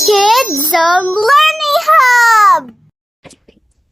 Kids Zone Learning Hub!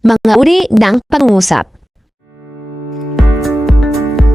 Mga uri ng pangungusap.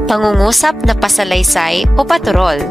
Pangungusap na pasalaysay o paturol.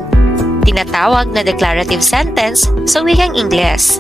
Tinatawag na declarative sentence sa wikang Ingles.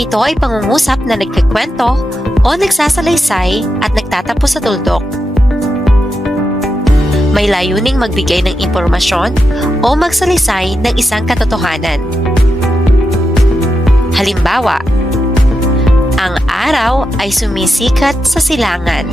Ito ay pangungusap na nagkikwento o nagsasalaysay at nagtatapos sa tuldok. May layuning magbigay ng impormasyon o magsalaysay ng isang katotohanan. Halimbawa, ang araw ay sumisikat sa silangan.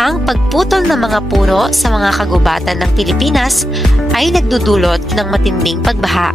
Ang pagputol ng mga puro sa mga kagubatan ng Pilipinas ay nagdudulot ng matinding pagbaha.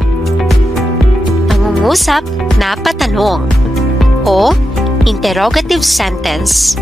Pangungusap na patanong o interrogative sentence.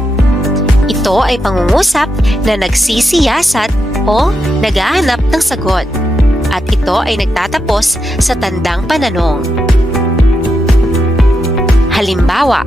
Ito ay pangungusap na nagsisiyasat o naghahanap ng sagot at ito ay nagtatapos sa tandang pananong. Halimbawa,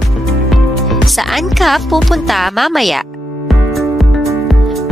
saan ka pupunta mamaya?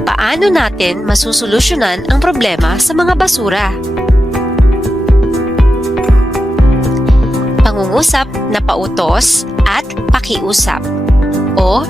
Paano natin masusolusyonan ang problema sa mga basura? Pangungusap na pautos at pakiusap o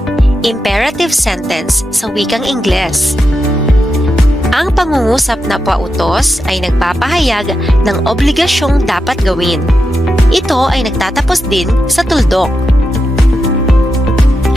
imperative sentence sa wikang Ingles. Ang pangungusap na pautos ay nagpapahayag ng obligasyong dapat gawin. Ito ay nagtatapos din sa tuldok.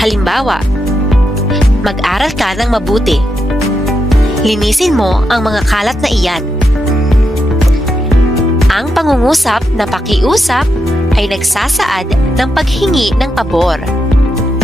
Halimbawa, mag-aral ka ng mabuti. Linisin mo ang mga kalat na iyan. Ang pangungusap na pakiusap ay nagsasaad ng paghingi ng pabor.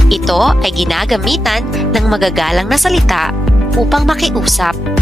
Ito ay ginagamitan ng magagalang na salita upang makiusap.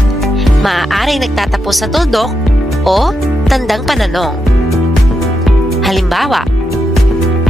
Maaaring nagtatapos sa tuldok o tandang pananong. Halimbawa,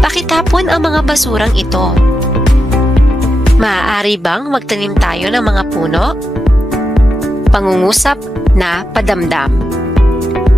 pakitapon ang mga basurang ito. Maaari bang magtanim tayo ng mga puno? Pangungusap na padamdam.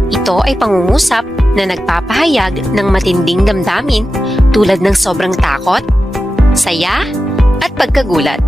Ito ay pangungusap na nagpapahayag ng matinding damdamin tulad ng sobrang takot, saya, at pagkagulat.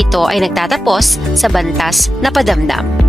Ito ay nagtatapos sa bantas na padamdam.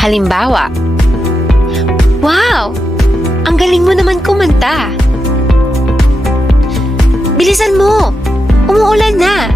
Halimbawa, Wow! Ang galing mo naman kumanta! Bilisan mo! Umuulan na!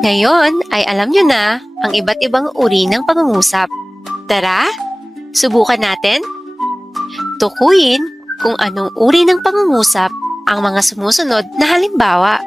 Ngayon ay alam nyo na ang iba't ibang uri ng pangungusap. Tara, subukan natin. Tukuyin kung anong uri ng pangungusap ang mga sumusunod na halimbawa.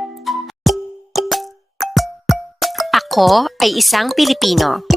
Ako ay isang Pilipino.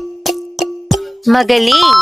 Magaling!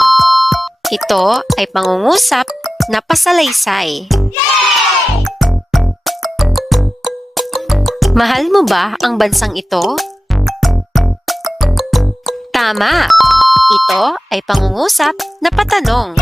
Ito ay pangungusap na pasalaysay. Mahal mo ba ang bansang ito? Tama! Ito ay pangungusap na patanong.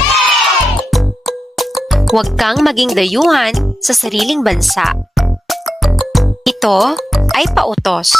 Huwag kang maging dayuhan sa sariling bansa. Ito ay pautos.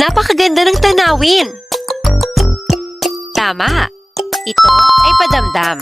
Napakaganda ng tanawin! Tama! Ito ay padamdam.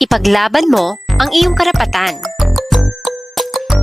Ipaglaban mo ang iyong karapatan.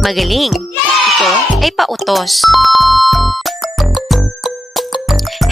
Magaling! Ito ay pautos.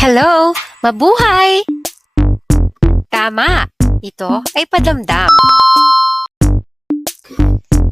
Hello! Mabuhay! Tama! Ito ay padamdam.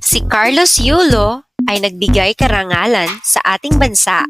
Si Carlos Yulo ay nagbigay karangalan sa ating bansa.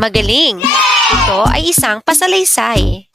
Magaling! Ito ay isang pasalaysay.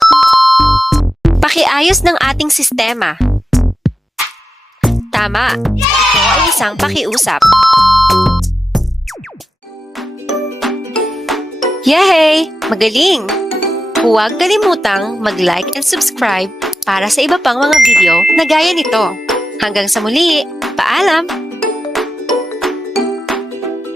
Pakiayos ng ating sistema. Tama! Ito ay isang pakiusap. Yay! Magaling! Huwag kalimutang mag-like and subscribe para sa iba pang mga video na gaya nito. Hanggang sa muli, paalam!